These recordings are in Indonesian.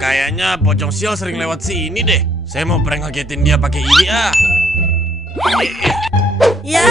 Kayaknya pocong sial sering lewat sini deh. Saya mau prank ngagetin dia pakai ini ah. Ya,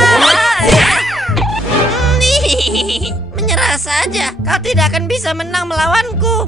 Nih, menyerah saja. Kau tidak akan bisa menang melawanku.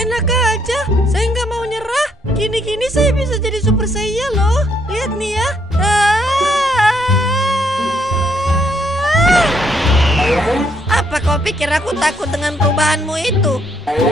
Enak aja, saya nggak mau nyerah. Gini-gini saya bisa jadi super saya loh. Lihat nih ya. pikir aku takut dengan perubahanmu itu.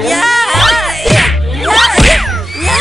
Ya, ya, ya, ya, ya,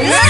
ya,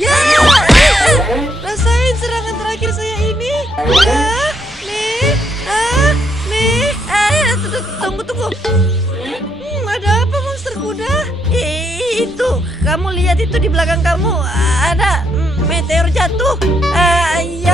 ya, ya. Rasain serangan terakhir saya ini. Ah, nih, ah, nih, ah, tunggu, tunggu. Hmm, ada apa monster kuda? Itu, kamu lihat itu di belakang kamu ada meteor jatuh. Ah, ya.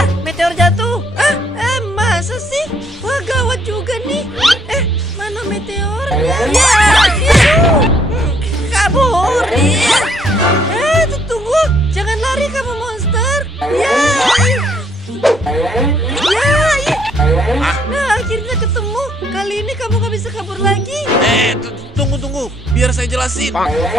Tunggu tunggu, biar saya jelasin. Kali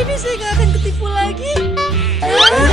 ini saya gak akan ketipu lagi. Ah,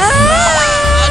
ah, ah.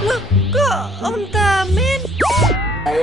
Loh, kok Om Tamin?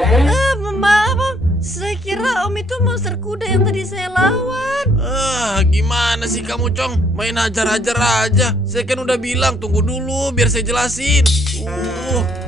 Ah, maaf Om, saya kira Om itu monster kuda yang tadi saya lawan. Ah, gimana sih kamu, Cong? Main hajar-hajar aja. Saya kan udah bilang tunggu dulu biar saya jelasin. Uh,